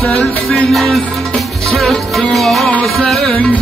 sensiniz çıktı o sen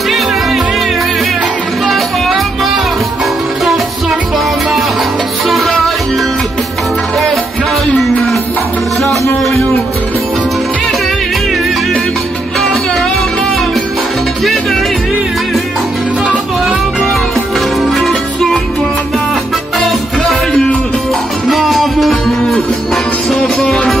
upon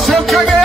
Seu cagão.